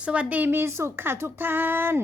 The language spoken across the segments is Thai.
สวัสดีมีสุขค่ะทุกท่าน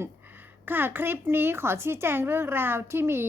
ค่ะคลิปนี้ขอชี้แจงเรื่องราวที่มี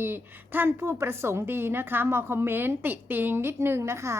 ท่านผู้ประสงค์ดีนะคะมาคอมเมนต์ติติงนิดนึงนะคะ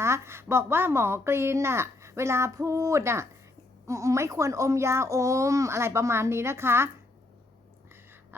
บอกว่าหมอกรีนน่ะเวลาพูดน่ะไม่ควรอมยาอมอะไรประมาณนี้นะคะ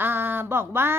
อบอกว่า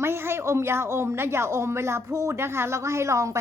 ไม่ให้อมยาอมนะยาอมเวลาพูดนะคะ แล้วก็ให้ลองไป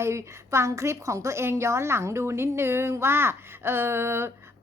ฟังคลิปของตัวเองย้อนหลังดูนิดนึงว่าเออ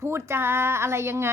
พูดจาอะไรยังไง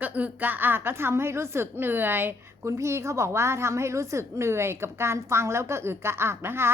กระอึกกระอักก็ทำให้รู้สึกเหนื่อย คุณพี่เขาบอกว่าทำให้รู้สึกเหนื่อยกับการฟังแล้วก็อึกกระอักนะคะ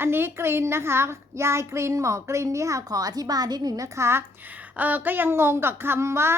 อันนี้กรินนะคะ ยายกรินหมอกรินนี่ค่ะขออธิบายนิดหนึ่งนะคะเออก็ยังงงกับคำว่า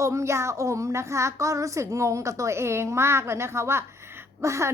อมยาอมนะคะ ก็รู้สึกงงกับตัวเองมากเลยนะคะว่า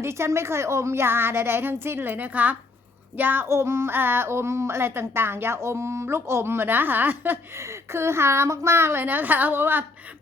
ดิฉันไม่เคยอมยาใดๆทั้งสิ้นเลยนะคะ ยาอมอ่ออมอะไรต่างๆ ยาอมลูกอมนะคะคือหามากๆเลยนะคะ เพราะว่า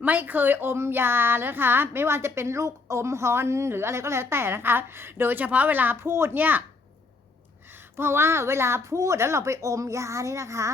ไม่เคยอมยานะคะ ไม่ว่าจะเป็นลูกอมฮอนหรืออะไรก็แล้วแต่นะคะ โดยเฉพาะเวลาพูดเนี่ย เพราะว่าเวลาพูดแล้วเราไปอมยาเนี่ยนะคะ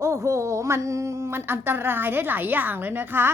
โอ้โห มันมันอันตรายได้หลายอย่างเลยนะคะ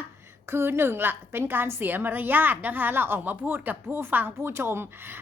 คือหนึ่งละเป็นการเสียมารยาทนะคะ เราออกมาพูดกับผู้ฟังผู้ชม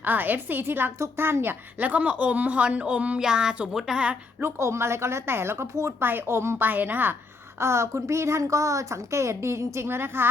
เอฟซีที่รักทุกท่านเนี่ย แล้วก็มาอมฮอนอมยาสมมุตินะคะ ลูกอมอะไรก็แล้วแต่แล้วก็พูดไปอมไปนะคะ คุณพี่ท่านก็สังเกตดีจริง ๆ แล้วนะคะ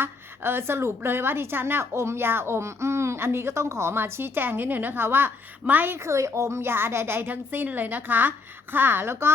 สรุปเลยว่าดิฉันน่ะอมยาอมอืมอันนี้ก็ต้องขอมาชี้แจงนิดหนึ่งนะคะว่า ไม่เคยอมยาใด ๆ ทั้งสิ้นเลยนะคะ ค่ะ แล้วก็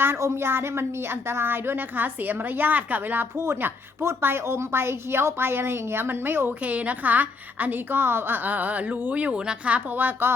การอมยาเนี่ยมันมีอันตรายด้วยนะคะ เสียมารยาทกับเวลาพูดเนี่ยพูดไปอมไปเคี้ยวไปอะไรอย่างเงี้ยมันไม่โอเคนะคะ อันนี้ก็รู้อยู่นะคะ เพราะว่าก็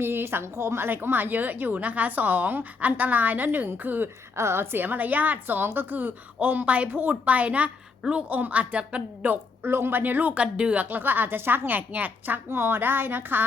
มีสังคมอะไรก็มาเยอะอยู่นะคะสองอันตรายนะหนึ่งคือเอ่อเสียมารยาทสองก็คืออมไปพูดไปนะ ลูกอมอาจจะกระดกลงไปในลูกกระเดือก แล้วก็อาจจะชักแงกแงกชักงอได้นะคะ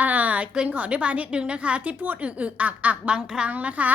อ่ากลิ่นขอด้วยบานนิดนึงนะคะ ที่พูดอึกอึกอักอักบางครั้งนะคะ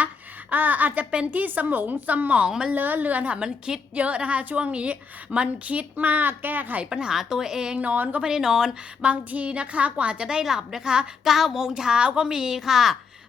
อ่าอาจจะเป็นที่สมองสมองมันเลอะเลือนค่ะมันคิดเยอะนะคะ ช่วงนี้มันคิดมากแก้ไขปัญหาตัวเองนอนก็ไม่ได้นอน บางทีนะคะกว่าจะได้หลับนะคะ9โมงเช้าก็มีค่ะ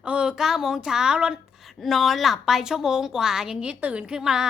เออ9โมงเช้าแล้ว นอนหลับไปชั่วโมงกว่า อย่างนี้ตื่นขึ้นมา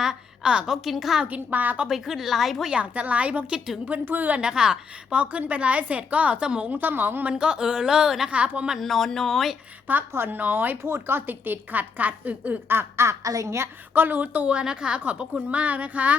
เอ่าก็กินข้าวกินปลาก็ไปขึ้นไลฟ์เพราะอยากจะไลฟ์เพราะคิดถึงเพื่อนๆนะคะ พอขึ้นไปไลฟ์เสร็จก็สมองสมองมันก็เออเลอร์นะคะ เพราะมันนอนน้อย พักผ่อนน้อย พูดก็ติดติดขัดขัดอึกอึกอักอักอะไรเงี้ย ก็รู้ตัวนะคะ ขอบพระคุณมากนะคะ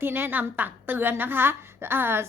ที่แนะนำตักเตือนนะคะ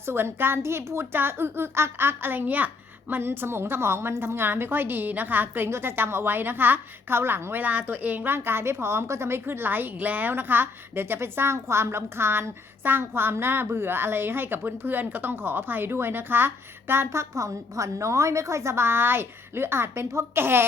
ส่วนการที่พูดจาอึกอึกอักอักอะไรเงี้ย มันสมองสมองมันทำงานไม่ค่อยดีนะคะเกรงก็จะจำเอาไว้นะคะคราวหลังเวลาตัวเองร่างกายไม่พร้อมก็จะไม่ขึ้นไลฟ์อีกแล้วนะคะ เดี๋ยวจะไปสร้างความลำคาญ สร้างความน่าเบื่ออะไรให้กับเพื่อนๆก็ต้องขออภัยด้วยนะคะ การพักผ่อนผ่อนน้อยไม่ค่อยสบาย หรืออาจเป็นเพราะแก่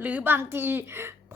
หรือบางที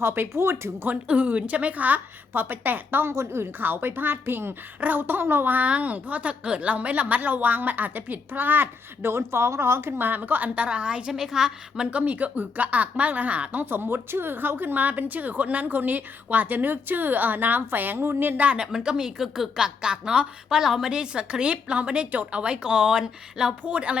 พอไปพูดถึงคนอื่นใช่ไหมคะ พอไปแตะต้องคนอื่นเขาไปพาดพิง เราต้องระวัง เพราะถ้าเกิดเราไม่ระมัดระวังมันอาจจะผิดพลาด โดนฟ้องร้องขึ้นมา มันก็อันตรายใช่ไหมคะ มันก็มีกระอึกกระอักมากนะฮะต้องสมมุติชื่อเขาขึ้นมาเป็นชื่อคนนั้นคนนี้กว่าจะนึกชื่อเอ่อนามแฝงนู่นนี่ได้เนี่ยมันก็มีกึกกึกกักกักเนาะว่าะเราไม่ได้สคริปต์เราไม่ได้จดเอาไว้ก่อน เราพูดอะไร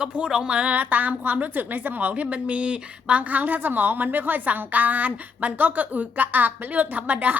ก็พูดออกมาตามความรู้สึกในสมองที่มันมีบางครั้งถ้าสมองมันไม่ค่อยสั่งการ มันก็กก็อึกกระอักเป็นเรื่องธรรมดา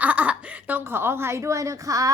ต้องขออภัยด้วยนะคะ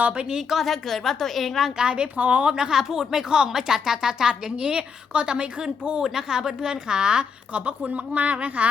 ต่อไปนี้ก็ถ้าเกิดว่าตัวเองร่างกายไม่พร้อมนะคะ พูดไม่คล่องมาจัดจัดจัดจัดอย่างนี้ ก็จะไม่ขึ้นพูดนะคะ เพื่อนๆค่ะขอบพระคุณมาก ๆนะคะ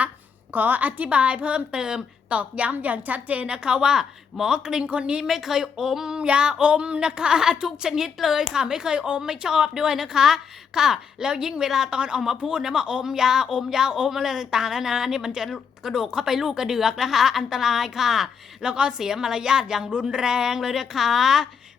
ขออธิบายเพิ่มเติมตอกย้ำอย่างชัดเจนนะคะว่า หมอกลินคนนี้ไม่เคยอมยาอมนะคะ ทุกชนิดเลยค่ะ ไม่เคยอมไม่ชอบด้วยนะคะค่ะ แล้วยิ่งเวลาตอนออกมาพูดนะมาอมยาอมยาอมอะไรต่างๆนานานี่มันจะกระโดดเข้าไปลูกกระเดือกนะคะ อันตรายค่ะ แล้วก็เสียมารยาทอย่างรุนแรงเลยนะคะ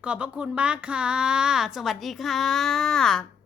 ขอบพระคุณมากค่ะ สวัสดีค่ะ